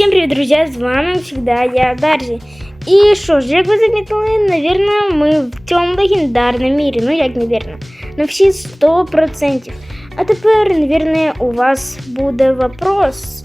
Всем привет, друзья! З вами всегда я, Дарзі. І що ж, як ви замітили, навірно, ми в цьому легендарному мірі. Ну, як навірно, на всі 100%. А тепер, навірно, у вас буде вопрос.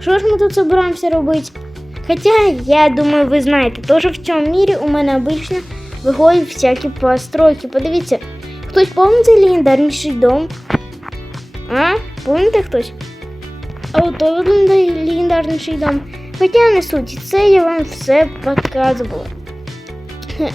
Що ж ми тут збираємося робити? Хоча, я думаю, ви знаєте, теж в цьому мірі у мене обично виходять всякі постройки. Подивіться, хтось помнить цей легендарніший дом? А? Помните хтось? А от той от легендарніший дом. Хоча не суть, це я вам все показувала. Хе.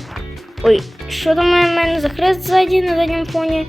Ой, що там у мене за хрест ззаді на задньому фоні?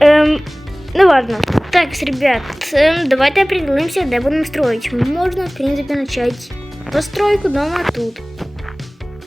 Ем, неважно. Так, ребят, ем, давайте определимся, де будемо строить. Можна, в принципе, начать постройку дома тут.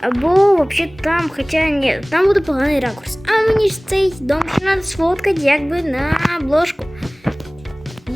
Або вообще там, хоча ні, там буде поганий ракурс. А мені ж цей дом ще треба сфоткати якби на обложку.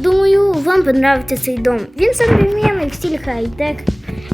Думаю, вам понравиться цей дом. Він современний в стилі хай-тек.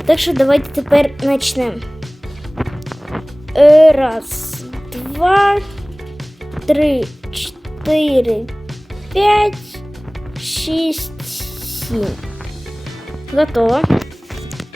Так що давайте тепер почнемо. Е, Раз, два, три, чотири, п'ять, шість, сім. Готово.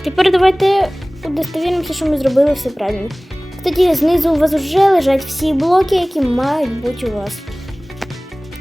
Тепер давайте удостовіримося, що ми зробили все правильно. Кстати, знизу у вас вже лежать всі блоки, які мають бути у вас.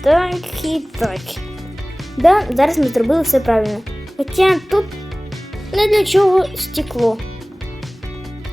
Так і так. Да, зараз ми зробили все правильно. Хоча тут не для чого стекло.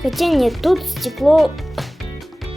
Хоча ні, тут стекло.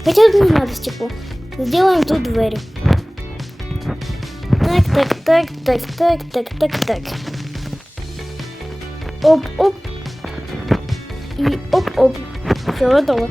Хоча тут не треба стекло. Сделаем тут двері. Так, так, так, так, так, так, так, так. Оп-оп. І оп-оп. Все, готово.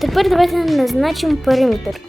Тепер давайте назначимо периметр.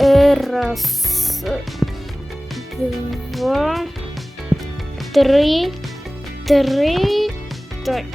Е, Два, три, три, так,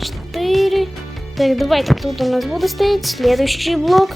четыре. Так, давайте тут у нас буде стоять следующий блок.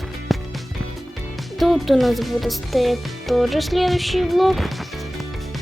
Тут у нас буде стоять тоже следующий блок.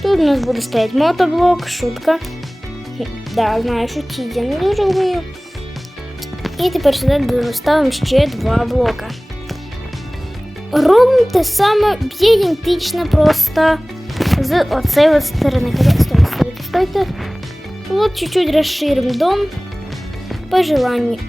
Тут у нас буде стоять мотоблок, шутка. Да, знаю, шутить я не дуже вмію. І тепер сюди ставимо ще два блока. Робимо те саме, б'є ідентично просто з оцей от сторони. Хотя, стойте, стойте, стойте. Вот чуть-чуть расширим дом по желанию.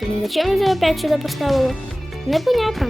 Блин, зачем я это опять сюда поставила? Непонятно.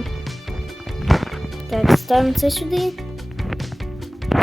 Так, ставимо це сюди.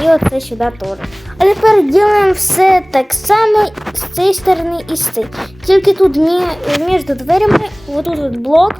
І оце сюди теж. А тепер робимо все так само з цієї сторони і з цієї. Тільки тут мі- між дверями, вот тут вот блок,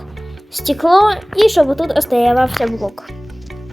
стекло, и чтобы тут оставался блок.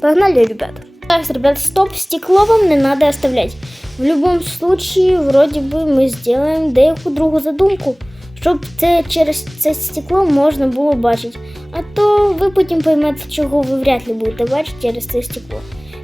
Погнали, ребят. Так, ребят, стоп, стекло вам не надо оставлять. В любом случае, вроде бы мы сделаем деяку другу задумку, щоб це через це стекло можна було бачити. А то ви потім поймете, чого ви вряд ли будете бачити через це стекло.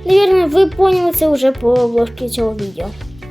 Навірно, ви поняли це вже по обложці цього відео.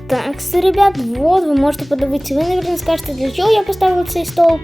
Так, все, ребят, вот, ви можете подивитися. Ви, навірно, скажете, для чого я поставила цей стовп.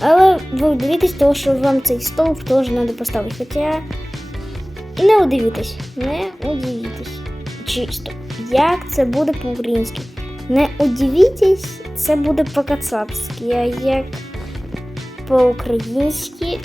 Але ви дивитесь, того, що вам цей стовп теж треба поставити. Хоча не удивитесь, не удивитесь. Чисто. Як це буде по-українськи? Не удивитесь, це буде по-кацапськи, а як по-українськи.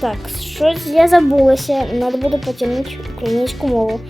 Так, щось я забулася, треба буде потягнути українську мову.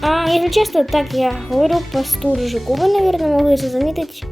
А якщо чесно, так я говорю по суржику. Ви, наверное, могли це замітити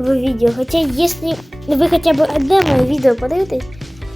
в відео. Хоча, якщо ви хоча б одне моє відео подивитесь,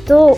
то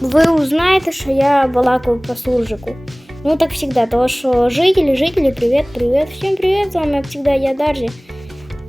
ви узнаєте, що я балакаю по суржику. Ну, так всегда, то что жители, жители, привет, привет, всем привет, с вами как всегда я Дарья.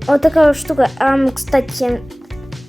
Вот такая вот штука. А, кстати,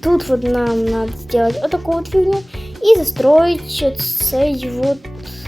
тут вот нам надо сделать вот такую вот фигню и застроить вот цей вот,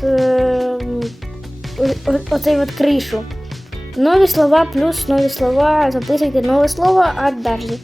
э, вот, вот этой вот крышу. Нові слова плюс нові слова. Записуйте нове слово от Дар'ї.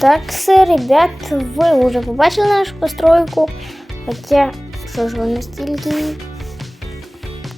Так, все, ребят, ви вже побачили нашу постройку. Хоча, що ж ви настільки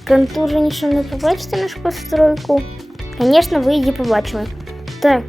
контуженіше не побачите нашу постройку. Звісно, ви її побачили. Так,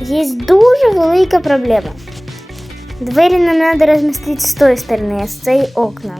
є дуже велика проблема. Двері нам треба розмістити з тої сторони, а з цієї окна.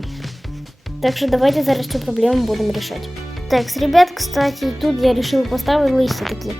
Так що давайте зараз цю проблему будемо рішати. Так, ребят, кстати, тут я вирішила поставити листя такі,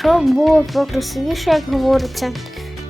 щоб було покрасивіше, як говориться.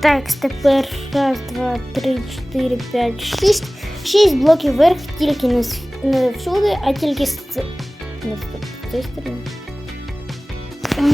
Так, тепер раз, два, три, чотири, п'ять, шість. Шість блоків вверх, тільки не, с- не всюди, а тільки з ц- не з ц- з цієї сторони.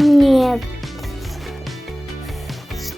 Ні,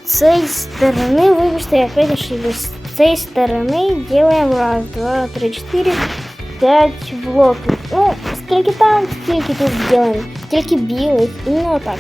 цієї сторони, вибачте, я опять ошиблась. З цієї сторони делаем раз, два, три, четыре, пять блоків. Ну, скільки там, стільки тут сделаем. Тільки білих, іменно так.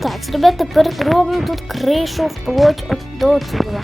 Так, ребята, тепер робимо тут кришу вплоть от до цього.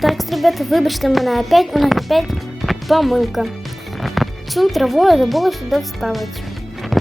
Так, ребята, вибачте мене, опять у нас опять помилка. Цю траву я забула сюди вставити.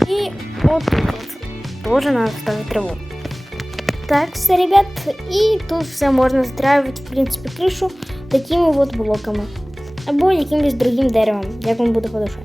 І от тут от. Тоже надо вставити траву. Так, все, ребят, і тут все можна застраювати, в принципі, кришу такими от блоками. Або якимось другим деревом, як вам буде по душе.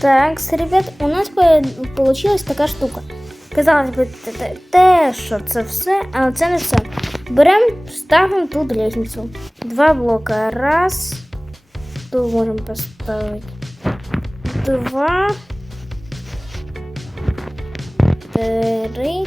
Так, ребят, у нас вийшла така штука. Казалось би, те- що це все, але це не все. Беремо, ставимо тут лестницю. Два блока. Раз. Тут можемо поставити. Два. Три.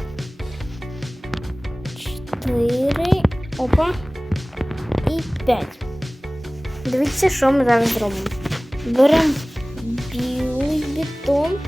Чотири. Опа. І п'ять. Дивіться, що ми зараз зробимо. Беремо білий бетон.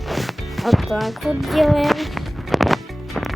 Отак от делаем.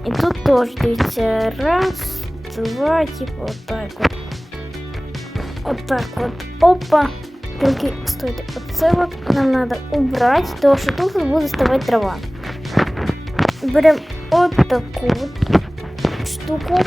І тут теж дивіться. Раз, два, типу, отак от. Отак от. Опа. Тільки стойте, оце от нам треба убрати, тому що тут буде ставати трава. Беремо от таку от штуку.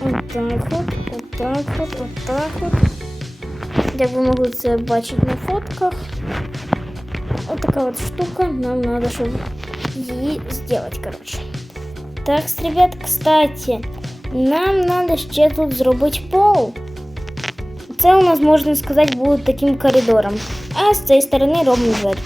Отак от, отак от, отак от. Як ви могли це бачити на фотках. Вот такая вот штука. Нам надо, чтобы її сделать, короче. Так, ребят, кстати, нам надо ще тут зробити пол. Це у нас, можна сказати, буде таким коридором. А з цієї сторони робимо двері.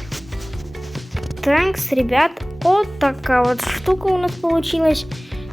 Так, ребят, от така от штука у нас получилась.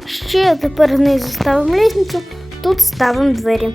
Ще тепер знизу ставимо лестницю, тут ставимо двері.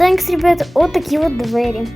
Так, ребят, от такі от двері.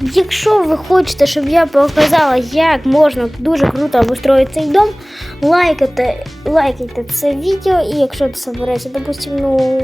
Якщо ви хочете, щоб я показала, як можна дуже круто обустроїти цей дом, лайкайте, лайкайте це відео, і якщо це собереться, допустим, ну,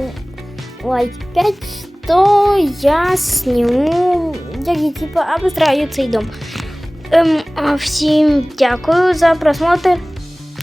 лайк 5, то я зніму, як я типу, обустрою цей дом. Ем, а всім дякую за просмотр.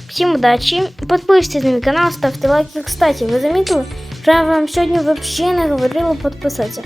Всім удачі. Підписуйтесь на мій канал, ставте лайки. Кстати, ви замітили, що я вам сьогодні взагалі не говорила підписатися.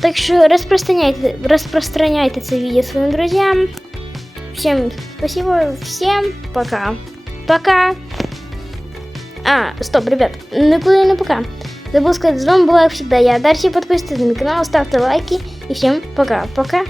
Так что распространяйте, распространяйте это видео своим друзьям. Всем спасибо, всем пока. Пока. А, стоп, ребят, никуда не пока. Забыл сказать, с вами была, как всегда, я. Дальше подписывайтесь на мой канал, ставьте лайки. И всем пока. Пока.